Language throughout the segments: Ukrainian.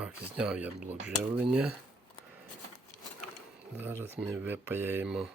Так, зняв я блок живлення. Зараз ми випаяємо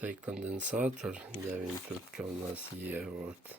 цей конденсатор, де він тут у нас є. От.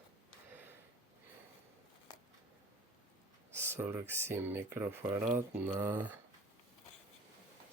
47 мікрофарад на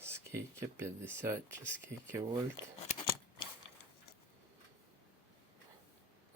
скільки? 50 чи скільки вольт?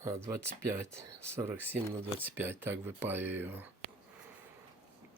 А, 25. 47 на 25. Так випаю його.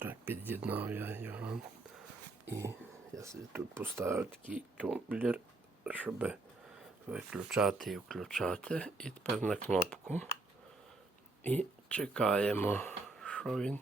Так, під'єднав я його. І я собі тут поставив такий тумблер, щоб виключати і включати. І тепер на кнопку. І чекаємо, що він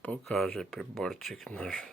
покаже приборчик наш.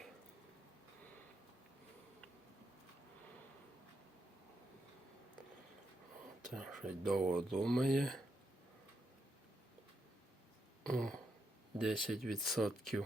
Так, щось довго думає. О, 10%.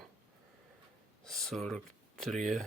43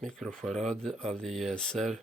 мікрофаради, але ЄСР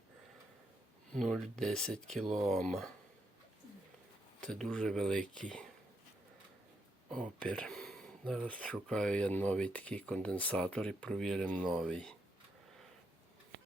0,10 кОм. Це дуже великий опір. Зараз шукаю я новий такий конденсатор і провіримо новий.